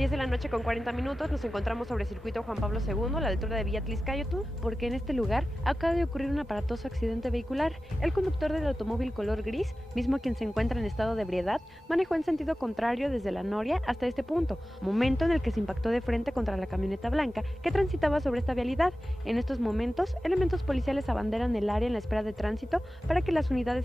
10 de la noche con 40 minutos nos encontramos sobre circuito Juan Pablo II, a la altura de Villa Tliscayotl, porque en este lugar acaba de ocurrir un aparatoso accidente vehicular. El conductor del automóvil color gris, mismo quien se encuentra en estado de ebriedad, manejó en sentido contrario desde la Noria hasta este punto, momento en el que se impactó de frente contra la camioneta blanca que transitaba sobre esta vialidad. En estos momentos, elementos policiales abanderan el área en la espera de tránsito para que las unidades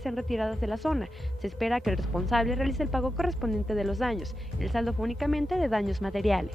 sean retiradas de la zona. Se espera que el responsable realice el pago correspondiente de los daños. El saldo fue únicamente de daños materiales.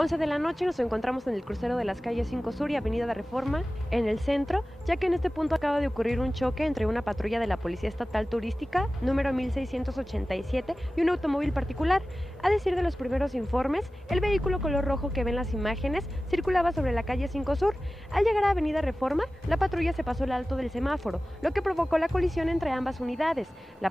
11 de la noche nos encontramos en el crucero de las calles 5 Sur y Avenida de Reforma, en el centro, ya que en este punto acaba de ocurrir un choque entre una patrulla de la Policía Estatal Turística, número 1687, y un automóvil particular. A decir de los primeros informes, el vehículo color rojo que ven las imágenes circulaba sobre la calle 5 Sur. Al llegar a Avenida Reforma, la patrulla se pasó el alto del semáforo, lo que provocó la colisión entre ambas unidades. La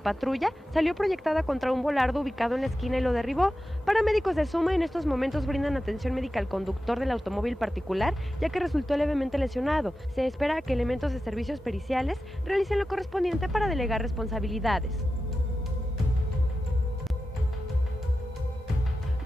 patrulla salió proyectada contra un volardo ubicado en la esquina y lo derribó. Paramédicos de Suma en estos momentos brindan atención médica al conductor del automóvil particular, ya que resultó levemente lesionado. Se espera que elementos de servicios periciales realicen lo correspondiente para delegar responsabilidades.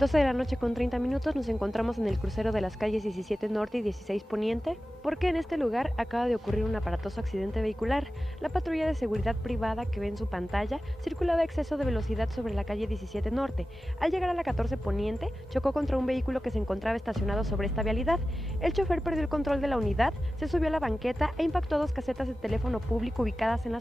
12 de la noche con 30 minutos nos encontramos en el crucero de las calles 17 Norte y 16 Poniente, porque en este lugar acaba de ocurrir un aparatoso accidente vehicular. La patrulla de seguridad privada que ve en su pantalla circulaba a exceso de velocidad sobre la calle 17 Norte. Al llegar a la 14 Poniente, chocó contra un vehículo que se encontraba estacionado sobre esta vialidad. El chofer perdió el control de la unidad, se subió a la banqueta e impactó dos casetas de teléfono público ubicadas en la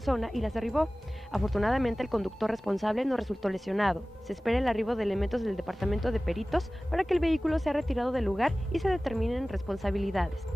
zona y las derribó. Afortunadamente, el conductor responsable no resultó lesionado. Se espera el arribo de elementos del departamento de peritos para que el vehículo sea retirado del lugar y se determinen responsabilidades.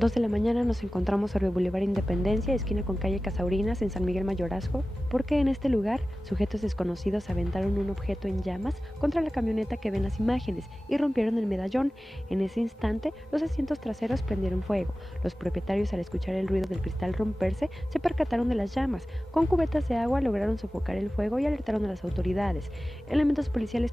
2 de la mañana nos encontramos sobre Boulevard Independencia, esquina con calle Casaurinas, en San Miguel Mayorazgo, porque en este lugar sujetos desconocidos aventaron un objeto en llamas contra la camioneta que ven las imágenes y rompieron el medallón. En ese instante, los asientos traseros prendieron fuego. Los propietarios, al escuchar el ruido del cristal romperse, se percataron de las llamas. Con cubetas de agua lograron sofocar el fuego y alertaron a las autoridades. Elementos policiales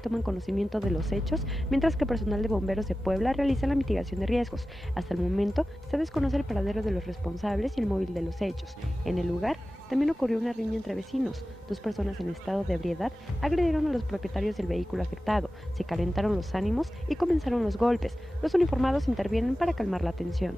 toman conocimiento de los hechos, mientras que personal de bomberos de Puebla realiza la mitigación de riesgos. Hasta el momento, se desconoce el paradero de los responsables y el móvil de los hechos. En el lugar también ocurrió una riña entre vecinos. Dos personas en estado de ebriedad agredieron a los propietarios del vehículo afectado, se calentaron los ánimos y comenzaron los golpes. Los uniformados intervienen para calmar la tensión.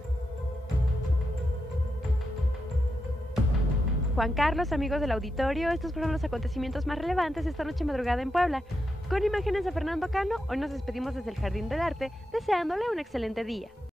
Juan Carlos, amigos del auditorio, estos fueron los acontecimientos más relevantes esta noche madrugada en Puebla. Con imágenes de Fernando Cano, hoy nos despedimos desde el Jardín del Arte, deseándole un excelente día.